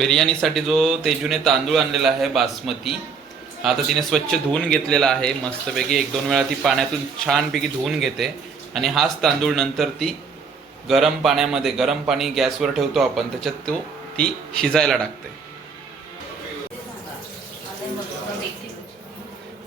बिर्याणीसाठी जो तेजूने तांदूळ आणलेला आहे बासमती आता तिने स्वच्छ धुवून घेतलेला आहे मस्तपैकी एक दोन वेळा ती पाण्यातून छानपैकी धुवून घेते. आणि हाच तांदूळ नंतर ती गरम पाण्यामध्ये गरम पाणी गॅसवर ठेवतो आपण त्याच्यात तो ती शिजायला टाकते.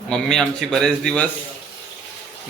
मम्मी आमची बरेच दिवस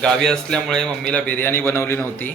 गावी असल्यामुळे मम्मीला बिर्याणी बनवली नव्हती.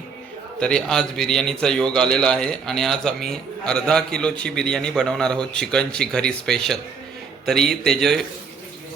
तरी आज बिर्याणीचा योग आलेला आहे आणि आज आम्ही अर्धा किलोची बिर्याणी बनवणार आहोत चिकनची घरी स्पेशल तरी तेज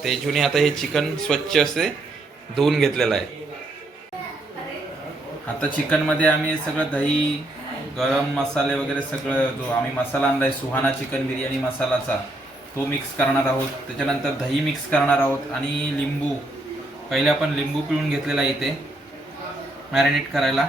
तेजूने आता हे चिकन स्वच्छ असे धुवून घेतलेलं आहे. आता चिकनमध्ये आम्ही सगळं दही गरम मसाले वगैरे सगळं जो आम्ही मसाला आणलाय सुहाना चिकन बिर्याणी मसालाचा तो मिक्स करणार आहोत. त्याच्यानंतर दही मिक्स करणार आहोत आणि लिंबू. पहिले आपण लिंबू पिळून घेतलेला आहे इथे. मॅरिनेट करायला.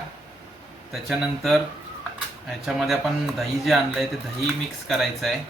त्याच्यानंतर ह्याच्यामध्ये आपण दही जे आणलं आहे ते दही मिक्स करायचं आहे.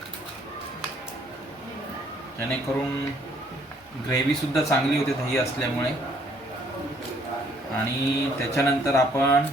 जेणेकरून ग्रेव्हीसुद्धा चांगली होते दही असल्यामुळे. आणि त्याच्यानंतर आपण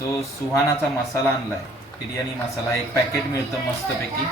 तो सुहानाचा मसाला आणला आहे बिर्याणी मसाला एक पॅकेट मिळतं मस्तपैकी.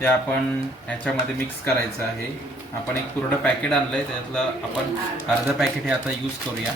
ते आपण ह्याच्यामध्ये मिक्स करायचं आहे. आपण एक पूर्ण पॅकेट आणलं आहे त्यातलं आपण अर्ध पॅकेट हे आता यूज करूया.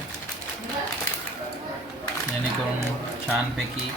जेणेकरून छानपैकी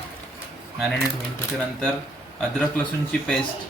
मॅरिनेट होईल. त्याच्यानंतर अद्रक लसूणची पेस्ट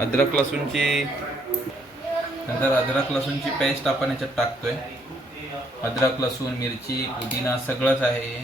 अद्रक लसूणची नंतर अद्रक लसूणची पेस्ट आपण याच्यात टाकतोय. अद्रक लसूण मिरची पुदिना सगळंच आहे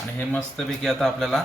आणि हे मस्तपैकी आता आपल्याला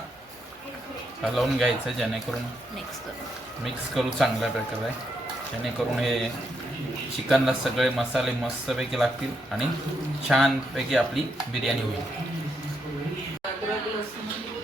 हलवून घ्यायचं जेणेकरून मिक्स करू चांगल्या प्रकारे. जेणेकरून हे चिकनला सगळे मसाले मस्तपैकी लागतील आणि छानपैकी आपली बिर्याणी होईल.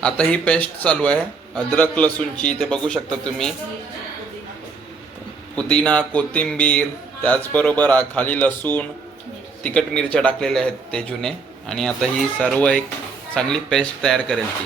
आता ही पेस्ट चालू आहे. अद्रक लसूणची ते बघू शकता तुम्ही. पुदिना कोथिंबीर त्याचबरोबर खाली लसूण तिखट मिरच्या टाकलेल्या आहेत ते जुने. आणि आता ही सर्व एक चांगली पेस्ट तयार करेल ती.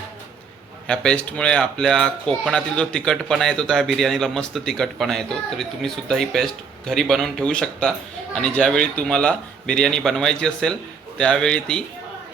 ह्या पेस्टमुळे आपल्या कोकणातील जो तिखटपणा येतो त्या बिर्याणीला मस्त तिखटपणा येतो. तरी तुम्ही सुद्धा ही पेस्ट घरी बनवून ठेवू शकता. आणि ज्यावेळी तुम्हाला बिर्याणी बनवायची असेल त्यावेळी ती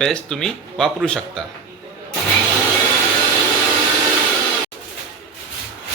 पेस्ट तुम्ही वापरू शकता.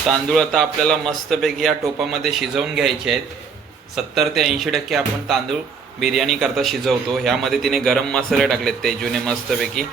तांदूळ आता आपल्याला मस्तपैकी या टोपामध्ये शिजवून घ्यायचे आहेत. सत्तर ते ऐंशी टक्के आपण तांदूळ बिर्याणी करता शिजवतो. ह्यामध्ये तिने गरम मसाले टाकलेत तेजूने मस्तपैकी.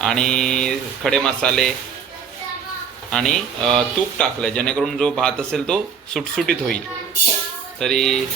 आणि खडे मसाले आणि तूप टाकलं जेणेकरून जो भात असेल तो सुटसुटीत होईल. तरी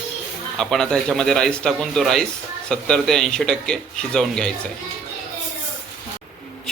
आपण आता ह्याच्यामध्ये राईस टाकून तो राईस सत्तर ते ऐंशी टक्के शिजवून घ्यायचा आहे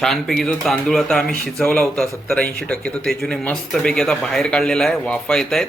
छानपैकी जो तांदूळ आता आम्ही शिजवला होता सत्तर ऐंशी टक्के तो तेजूने मस्तपैकी आता बाहेर काढलेला आहे. वाफा येत आहेत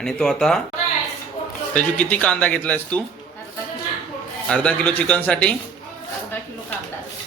आणि तो आता तेजू किती कांदा घेतलायस तू? अर्धा किलो चिकनसाठी?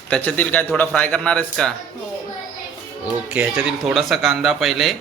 त्याच्यातील काय थोडा फ्राय करणार आहेस का? हो. ओके ह्याच्यातील थोडासा कांदा पहिले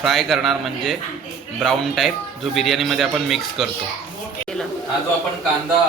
फ्राय करणार म्हणजे ब्राऊन टाईप जो बिर्याणीमध्ये आपण मिक्स करतो. हा जो आपण कांदा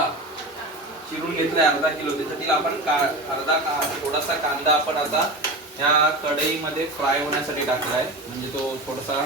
चिरून घेतलाय अर्धा किलो त्याच्यातील आपण का अर्धा का थोडासा कांदा आपण आता ह्या कढईमध्ये फ्राय होण्यासाठी टाकलाय. म्हणजे तो थोडासा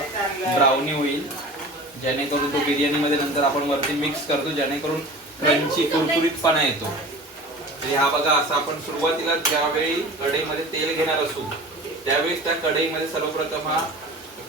ब्राउनी होईल. जेणेकरून तो बिर्याणीमध्ये नंतर आपण वरती मिक्स करतो जेणेकरून क्रंची कुरकुरीतपणा येतो. हा बघा असं आपण सुरुवातीला ज्यावेळी कढईमध्ये तेल घेणार असू त्यावेळेस त्या कढईमध्ये सर्वप्रथम हा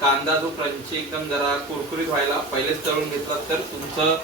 कांदा जो क्रंची एकदम जरा कुरकुरीत व्हायला पहिलेच तळून घेतला तर तुमचं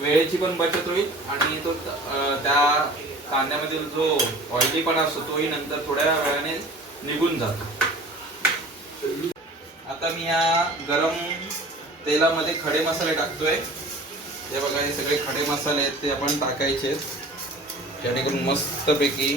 वेळेची पण बचत होईल आणि तो त्या कांद्यामधील जो ऑइलीपणा असतो तोही नंतर थोड्या वेळाने निघून जातो. आता मी या गरम तेलामध्ये खडे मसाले टाकतोय. हे बघा हे सगळे खडे मसाले आहेत ते आपण टाकायचे जेणेकरून मस्तपैकी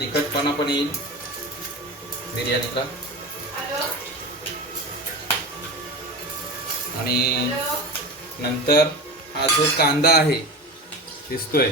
तिखटपणा पण येईल. बिर्याणीला आणि नंतर हा जो कांदा आहे दिसतोय.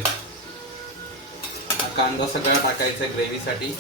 हा कांदा सगळा टाकायचा ग्रेव्हीसाठी.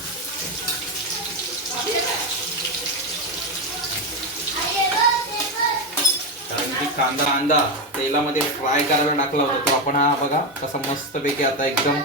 कारण की कांदा कांदा तेलामध्ये फ्राय करायला टाकला होता तो आपण. हा बघा कसा मस्तपैकी आता एकदम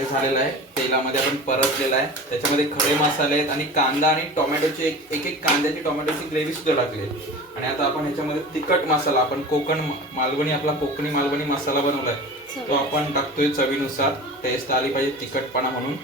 हे झालेलं आहे. तेलामध्ये आपण परतलेला आहे. त्याच्यामध्ये खडे मसाले आहेत आणि कांदा आणि टोमॅटोची एक एक एक कांद्याची टोमॅटोची ग्रेव्ही सुद्धा टाकली आहे. आणि आता आपण ह्याच्यामध्ये तिखट मसाला आपण कोकण मालवणी आपला कोकणी मालवणी मसाला बनवलाय. तो आपण टाकतोय चवीनुसार. टेस्ट आली पाहिजे तिखटपणा म्हणून.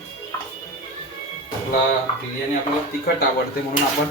आपला बिर्याणी आपल्याला तिखट आवडते म्हणून आपण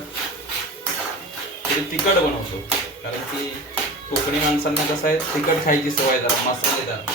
ते तिखट बनवतो. कारण की कोकणी माणसांना कसं आहे तिखट खायची सवय जरा मसालेदार.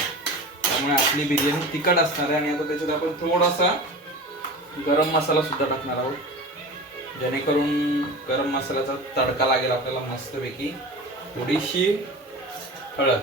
त्यामुळे आपली बिर्याणी तिखट असणार आहे आणि आता त्याच्यात आपण थोडासा गरम मसाला सुद्धा टाकणार आहोत. जेणेकरून गरम मसाल्याचा तडका लागेल आपल्याला मस्तपैकी. थोडीशी हळद.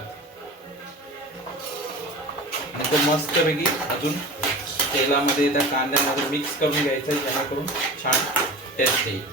आणि तो मस्तपैकी अजून तेलामध्ये त्या कांद्यामध्ये मिक्स करून घ्यायचं आहे जेणेकरून छान टेस्ट येईल.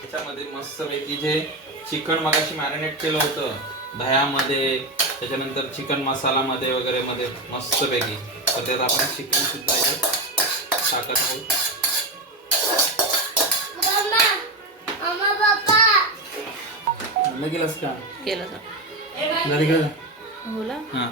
त्याच्यामध्ये मस्तपैकी जे चिकन मगाशी मॅरिनेट केलं होतं दह्यामध्ये त्याच्यानंतर चिकन मसालामध्ये वगैरे मध्ये मस्तपैकी. तर त्यात आपण चिकन सुद्धा टाकत आहोत. लगेलच का? केलं बोला. हा.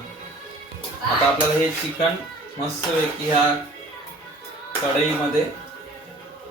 आता आपल्याला हे चिकन मस्त पैकी ह्या कढईमध्ये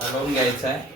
हलवून घ्यायचं आहे.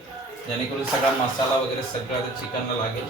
जेणेकरून सगळा मसाला वगैरे सगळा चिकनला लागेल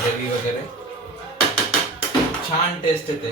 ग्रेव्ही वगैरे. छान टेस्ट येते.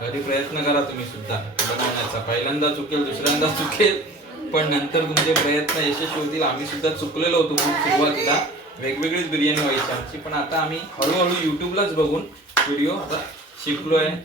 कधी प्रयत्न करा तुम्ही सुद्धा. बनवण्याचा पहिल्यांदा चुकेल दुसऱ्यांदा चुकेल. पण नंतर तुमचे प्रयत्न यशस्वी होतील. आम्ही सुद्धा चुकलेलो होतो खूप सुरुवातीला. वेगवेगळीच बिर्याणी व्हायची आमची. पण आता आम्ही हळूहळू युट्यूबलाच बघून व्हिडिओ आता शिकलो आहे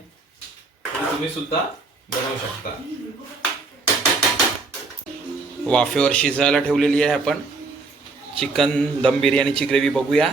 तुम्ही सुद्धा बनवू शकता. वाफेवर शिजायला ठेवलेली आहे आपण. चिकन दम बिर्याणीची ग्रेव्ही बघूया.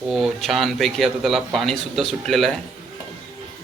हो छानपैकी आता त्याला पाणीसुद्धा सुटलेलं आहे.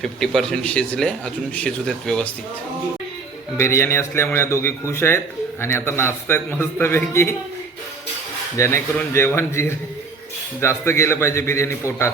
फिफ्टी पर्सेंट शिजले अजून शिजू देत व्यवस्थित. बिर्याणी असल्यामुळे दोघे खुश आहेत आणि आता नाचतायत मस्तपैकी. जेणेकरून जेवण जी जास्त गेलं पाहिजे बिर्याणी पोटात.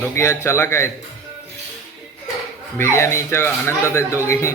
दोघे या चलाक आहेत. बिर्याणीच्या आनंदात आहेत दोघे.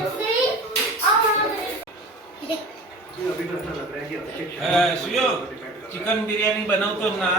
चिकन बिर्याणी बनवतो ना?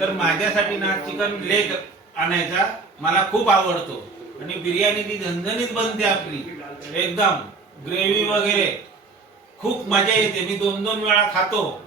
तर माझ्यासाठी ना चिकन लेग आणायचा मला खूप आवडतो. आणि बिर्याणी ती झणझणीत बनते आपली. एकदम. ग्रेव्ही वगैरे. खूप मजा येते. मी दोन दोन वेळा खातो.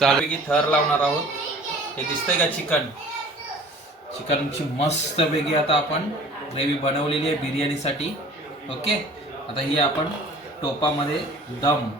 चालपैकी थर लावणार आहोत. हे दिसतंय का चिकन? चिकनची मस्त पैकी आता आपण ग्रेव्ही बनवलेली आहे बिर्याणीसाठी. ओके? आता ही आपण टोपामध्ये दम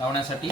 लावण्यासाठी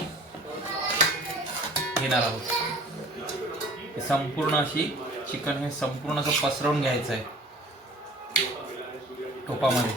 घेणार आहोत. हे संपूर्ण अशी चिकन हे संपूर्ण असं पसरवून घ्यायचं आहे टोपामध्ये.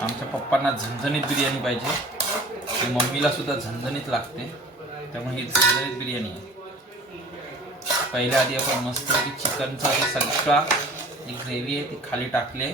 आमच्या पप्पांना झणझणीत बिर्याणी पाहिजे. आणि मम्मीला सुद्धा झणझणीत लागते. त्यामुळे ही झणझणीत बिर्याणी आहे. पहिल्या आधी आपण मस्त की चिकनचा सगळा जी ग्रेव्ही आहे ती खाली टाकले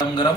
गरम गरम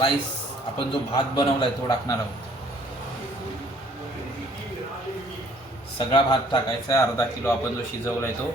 राईस आपण जो भात बनवलाय तो टाकणार आहोत. सगळा भात टाकायचा आहे अर्धा किलो आपण जो शिजवलाय तो.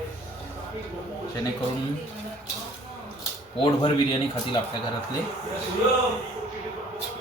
जेणेकरून पोटभर बिर्याणी खातील आपल्या घरातले.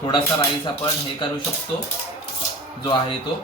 थोडासा राईस आपण हे करू शकतो जो आहे तो.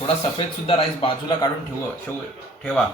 थोडा सफेद सुद्धा राईस बाजूला काढून ठेव ठेवा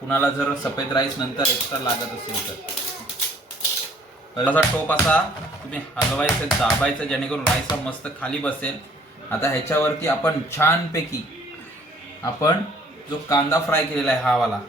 कुणाला जर सफेद राईस नंतर एक्स्ट्रा लागत असेल तर. तर असा टोप असा तुम्ही हलवायचं दाबायचं जेणेकरून राईस मस्त खाली बसेल. आता ह्याच्यावरती आपण छानपैकी आपण जो कांदा फ्राय केलेला आहे हा वाला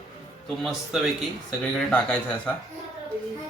तो मस्तपैकी सगळीकडे टाकायचा आहे असा.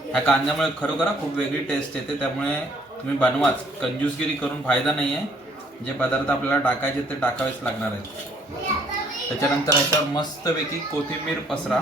ह्या कांद्यामुळे खरोखर खूप वेगळी टेस्ट येते त्यामुळे तुम्ही बनवाच. कंजूसगिरी करून फायदा नाही आहे जे पदार्थ आपल्याला टाकायचे ते टाकावेच लागणार आहेत. त्याच्यानंतर ह्याच्यावर मस्तपैकी कोथिंबीर पसरा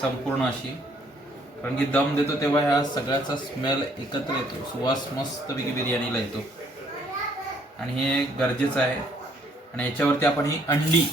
संपूर्ण अशी. कारण की दम देतो तेव्हा ह्या सगळ्याचा स्मेल एकत्र येतो. सुवास मस्तपैकी बिर्याणीला येतो आणि हे गरजेचं आहे. आणि याच्यावरती आपण ही अंडी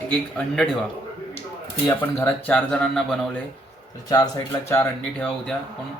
एक एक अंड ठेवा. ती आपण घरात चार जणांना बनवले. तर चार साईडला चार अंडी ठेवा उद्या. पण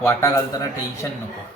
वाटा घालताना टेन्शन नको.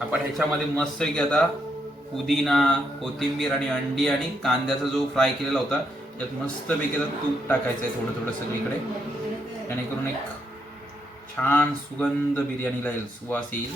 आपण ह्याच्यामध्ये मस्त की आता पुदिना कोथिंबीर आणि अंडी आणि कांद्याचा जो फ्राय केलेला होता त्यात मस्तपैकी आता तूप टाकायचं आहे थोडं थोडं सगळीकडे. जेणेकरून एक छान सुगंध बिर्याणीला येईल सुवास येईल.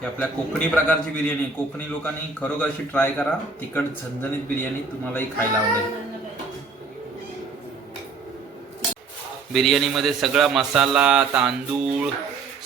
ही आपल्या कोकणी प्रकारची बिर्याणी आहे. कोकणी लोकांनी खरोखर अशी ट्राय करा. तिखट झणझणीत बिर्याणी तुम्हालाही खायला आवडेल. बिर्याणीमध्ये सगळा मसाला तांदूळ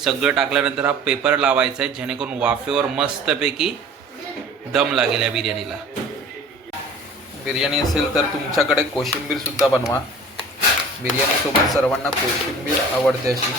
सगळं टाकल्यानंतर हा पेपर लावायचा आहे जेणेकरून वाफेवर मस्तपैकी दम लागेल या बिर्याणीला. बिर्याणी असेल तर तुमच्याकडे कोशिंबीर सुद्धा बनवा. बिर्याणीसोबत सर्वांना कोशिंबीर आवडते अशी.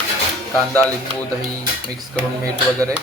कांदा लिंबू दही मिक्स करून मीठ वगैरे.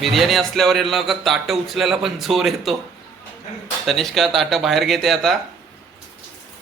बिर्याणी असल्यावर यांना का ताटं उचलायला पण जोर येतो. तनिष्का ताटं बाहेर घेते आता.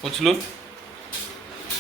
उचलून.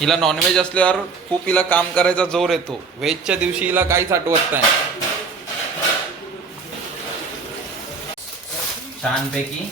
हिला नॉनव्हेज असल्यावर खूप हिला काम करायचा जोर येतो. व्हेजच्या दिवशी हिला काहीच आठवत नाही. छानपैकी.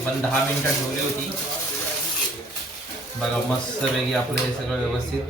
आपण दहा मिनिटं ठेवली होती. बघा मस्तपैकी आपलं हे सगळं व्यवस्थित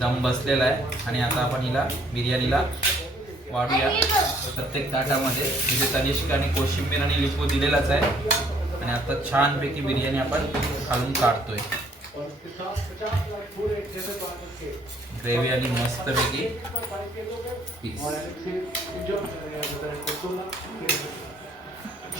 दम बसलेला आहे. आणि आता आपण हिला बिर्याणीला वाढूया. प्रत्येक ताटामध्ये. तिथे तनिष्क आणि कोशिंबीर आणि लिंबू दिलेलाच आहे. आणि आता छानपैकी बिर्याणी आपण खालून काढतोय. ग्रेव्ही आणि मस्तपैकी पीस.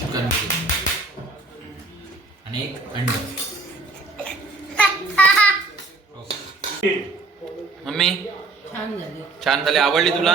चिकन आणि एक अंड. मम्मी छान झाले. छान झाले. आवडली तुला?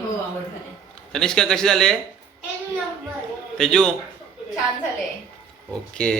हो तनिष्का कशी झाले? तेजू? छान झाले. ओके.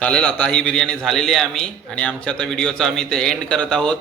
चालेल आता ही बिर्याणी झालेली आहे आम्ही. आणि आमच्या आता व्हिडिओचा आम्ही ते एंड करत आहोत.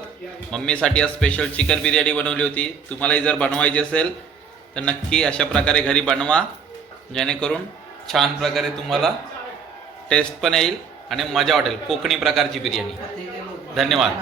मम्मीसाठी आज स्पेशल चिकन बिर्याणी बनवली होती. तुम्हालाही जर बनवायची असेल तर नक्की अशा प्रकारे घरी बनवा. जेणेकरून छान प्रकारे तुम्हाला टेस्ट पण येईल आणि मजा वाटेल. कोकणी प्रकारची बिर्याणी. धन्यवाद.